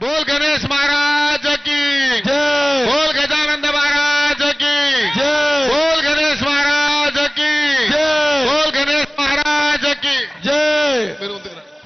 बोल गणेश महाराज की। जय। बोल गजानंद महाराज की। जय। बोल गणेश महाराज की। जय। बोल गणेश महाराज की। जय।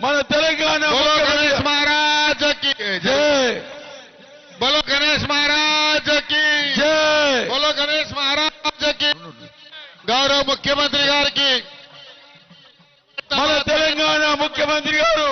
मन तेलंगाना बोलो गणेश महाराज की। जय। बोलो गणेश महाराज की। जय। बोलो गणेश महाराज की। गौरव मुख्यमंत्री गार ముఖ్యమంత్రి గారు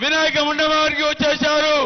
వినాయక మండపానికి వచ్చేశారు.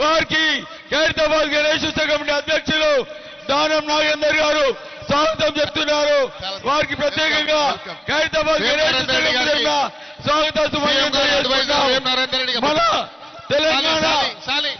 వారికి ఖైరతాబాద్ గణేష్ కమిటీ అధ్యక్షులు దానం నాగేందర్ గారు స్వాగతం చెప్తున్నారు. వారికి ప్రత్యేకంగా ఖైరతాబాద్ గణేష్ స్వాగత. మన తెలంగాణ.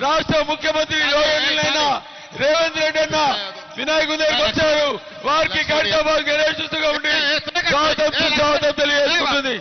రాష్ట్ర ముఖ్యమంత్రి రేవంత్ రెడ్డి అన్న వినాయకుడి దగ్గరికి వచ్చారు. వారికి ఖైరతాబాద్ గణేష్ ఉత్సవ కమిటీ స్వాగతం స్వాగతం తెలియజేసుకుంటుంది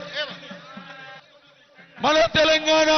మన తెలంగాణ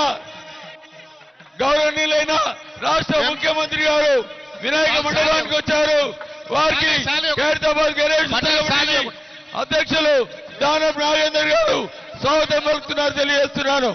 గౌరవనీయులైన రాష్ట్ర ముఖ్యమంత్రి గారు వినాయక మండపానికి వచ్చారు. వారికి ఖైరతాబాద్ గణేష్ అధ్యక్షులు దానం నాగేందర్ గారు స్వాగతం పలుకుతున్నారు తెలియజేస్తున్నాను.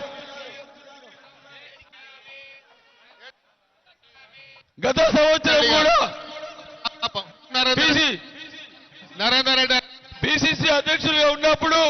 గత సంవత్సరం కూడా నరేందర్ రెడ్డి పిసిసి అధ్యక్షులుగా ఉన్నప్పుడు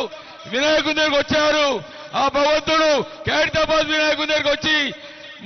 వినాయకుని దగ్గరికి వచ్చారు. ఆ భగవంతుడు ఖైరతాబాద్ వినాయకుని దగ్గరికి వచ్చి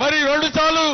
మరి రెండు సార్లు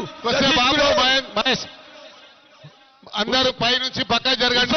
అందరూ పై నుంచి పక్క జరగండి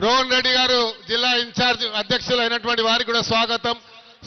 రోహన్ రెడ్డి గారు జిల్లా ఇన్ఛార్జ్ అధ్యక్షులు అయినటువంటి వారికి కూడా స్వాగతం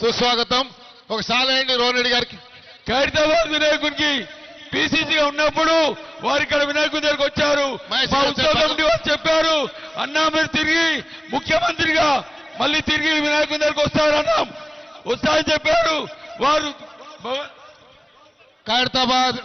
సుస్వాగతం. ఒకసారి వేయండి రోహన్ రెడ్డి గారికి. ఖైరతాబాద్ వినాయకునికి పిసిసిగా ఉన్నప్పుడు వారు ఇక్కడ వినాయకుని దగ్గరికి వచ్చారు. చెప్పారు. అన్నా మీరు తిరిగి ముఖ్యమంత్రిగా మళ్ళీ తిరిగి వినాయకుని దగ్గరికి వస్తారన్నాం. వస్తారని చెప్పారు. వారు ఖైరతాబాద్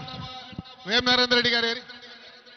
వేం నరేందర్ రెడ్డి గారు ఏరి?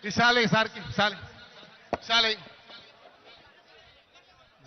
ఈ సాలి సార్కి సాలే సాలే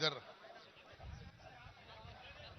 జర్ర.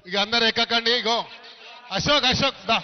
ఇక అందరు ఎక్కకండి ఇగో. అశోక్ అశోక్ దా.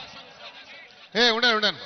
ఏ ఉండండి ఉండండి.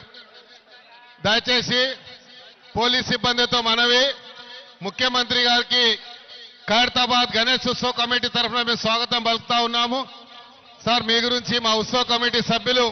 దయచేసి పోలీస్ సిబ్బందితో మనవి. ముఖ్యమంత్రి గారికి ఖైరతాబాద్ గణేష్ ఉత్సవ కమిటీ తరఫున మేము స్వాగతం పలుకుతా ఉన్నాము. సార్ మీ గురించి మా ఉత్సవ కమిటీ సభ్యులు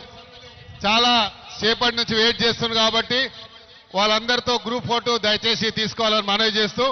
చాలా సేపటి నుంచి వెయిట్ చేస్తున్నారు కాబట్టి వాళ్ళందరితో గ్రూప్ ఫోటో దయచేసి తీసుకోవాలని మనవి చేస్తూ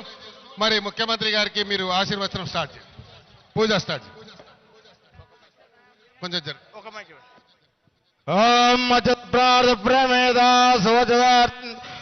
మరి ముఖ్యమంత్రి గారికి మీరు ఆశీర్వచనం స్టార్ట్ చేయండి. పూజ స్టార్ట్ చేయండి. కొంచెం జరు ఓం అచత్ ప్రార్థ ప్రమేద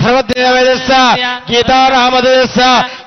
నామదేశ ధర్మదేవదేశ గీతారామదేశ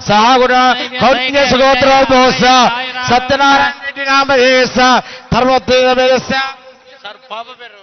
సహగుణ కౌన్య గోత్రోద్భవస్స సత్యనారాయణ రెడ్డి సార్ పాప పేరు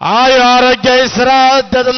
ఆయు ఆరోగ్య ఇశ్రాద్దం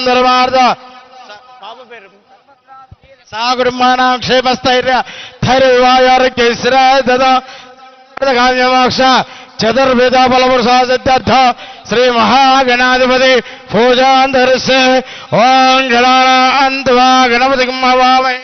పాప పేరు సాగుడుమానాం క్షేమస్థైర్య ధైర్యవాయారోగ్య కామ్యమోక్ష चतुर्वेद फलप्रसाद श्री महागणाधिपति पूजाधर ओं गणावा गणपति हवामि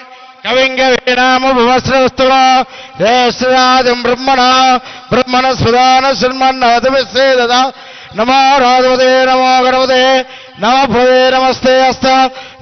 कविङ्गवीणामुपवस्त्रवस्तुराजं ब्रह्मणा ब्रह्मणस्फुदानशृण्मन्नवतमिस्ते ददा नमो राधवते नमो गणपते नमभुवे नमस्ते अस्त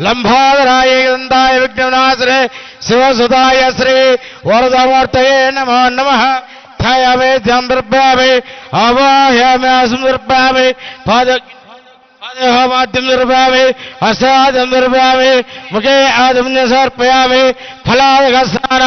लम्भाधराय दन्ताय विघ्नविनाशने शिवसुधाय श्री वरदमूर्तये नमो नमः ധ്യായാവേ ധ്യാൻ നിർഭയാവേ അവാഹ്യാമ്യാസം നിർഭയാവേ പാദ പാദേഹമാദ്യം നിർഭയാവേ അസാദം നിർഭയാവേ മുഖേ ആദം സമർപ്പയാവേ ഫലാദഹസ്നാന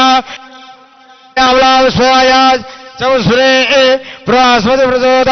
ചൗസ്വരേ പ്രാസ്മതി പ്രചോദ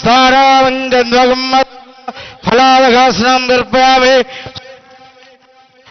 സ്ഥാനാമഞ്ജന്വകം ഫലാദഹാസനം നിർഭയാവേ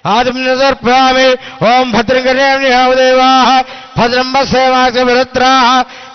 आत्मनिर्सर्पयामि ओम भद्रं कन्यादेवाः भद्रं वसेवासभिरत्राः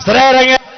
स्त्रैरङ्गस्तनाभिः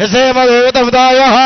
हिसेमदूतमुदायः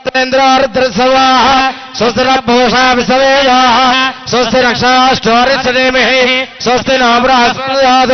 स्वस्थ स्वस्तिरभूषाभिसवेयाः स्वस्ति रक्षाष्टोरिसनेमिः स्वस्ति नाम्रास्पदाद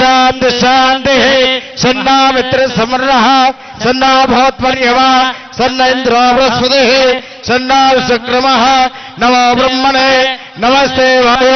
शांति सा मित्र सन्नामित्रसमर्णः सन्ना भवत्पर्यवा सन्न इन्द्रो बृहस्पतिः सन्ना विश्वक्रमः नमो ब्रह्मणे नमस्ते वाय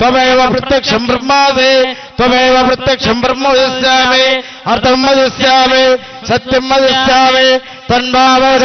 त्वमेव प्रत्यक्षम् ब्रह्मासि त्वमेव प्रत्यक्षम् ब्रह्म वदिष्यामि अर्थम् वदिष्यामि सत्यम् वदिष्यामि तन्भावः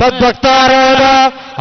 तद्वक्तारो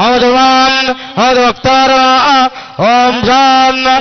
अवधवान् अवधवक्तारः ఓం శాంతి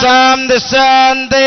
శాంతి శాంతి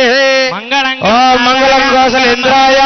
మంగళం ఓం మంగళం కోసలేంద్రాయ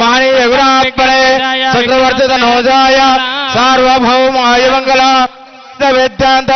మహనీయ గురాత్మనే చక్రవర్తి తనోజాయ సార్వభౌమాయ మంగళ వేదాంత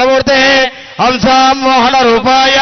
మూర్తి హంసాం మోహన రూపాయ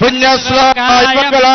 పుణ్యశ్లోకాయ మంగళ.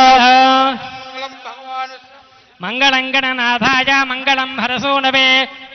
మంగళం గణనాథాయ మంగళం హరసూనవే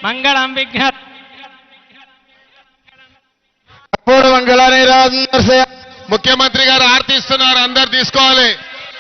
మంగళం విఘ్న ముఖ్యమంత్రి గారు ఆర్తిస్తున్నారు అందరు తీసుకోవాలి.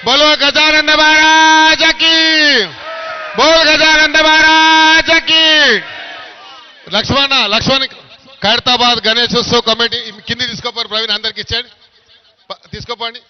బోలో గజానంద మహారాజకి. బోల్ గజానంద మహారాజకి. లక్ష్మణ లక్ష్మణ్ ఖైరతాబాద్ గణేశోత్సవ కమిటీ కింది తీసుకోపోరు ప్రవీణ్ అందరికి ఇచ్చేయండి. తీసుకోపోండి.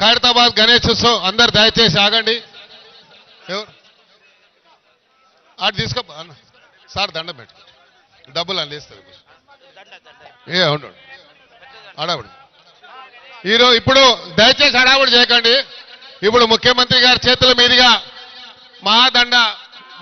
ఖైరతాబాద్ గణేశోత్సవ్ అందరు దయచేసి ఆగండి. ఎవరు? అటు తీసుకో సార్ దండం పెట్టు డబ్బులు అందిస్తారు ఏ అవును హడావుడి. ఈరోజు ఇప్పుడు దయచేసి హడావుడి చేయకండి. ఇప్పుడు ముఖ్యమంత్రి గారి చేతుల మీదుగా మహాదండ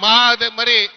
మహా మరి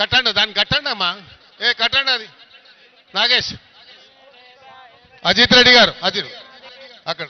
కట్టండి దాన్ని కట్టండి అమ్మా. ఏ కట్టండి అది. నాగేష్. అజిత్ రెడ్డి గారు అజిత్. అక్కడ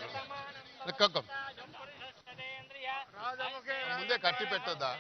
ముందే కట్టి పెట్టద్దా?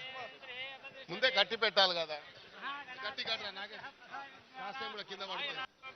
ముందే కట్టి పెట్టాలి కదా. కట్టి కట్టరా నాగేష్? కూడా కింద పడుతుంది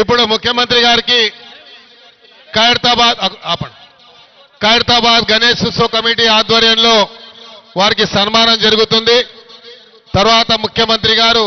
ఇప్పుడు ముఖ్యమంత్రి గారికి ఖైరతాబాద్ ఆపండి. ఖైరతాబాద్ గణేష్ ఉత్సవ కమిటీ ఆధ్వర్యంలో వారికి సన్మానం జరుగుతుంది. తర్వాత ముఖ్యమంత్రి గారు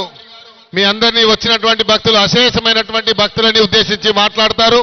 మీ అందరినీ వచ్చినటువంటి భక్తులు అశేషమైనటువంటి భక్తులని ఉద్దేశించి మాట్లాడతారు.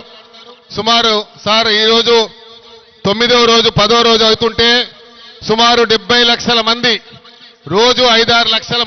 సుమారు సార్ ఈరోజు తొమ్మిదవ రోజు పదో రోజు అవుతుంటే సుమారు డెబ్బై లక్షల మంది రోజు ఐదారు లక్షల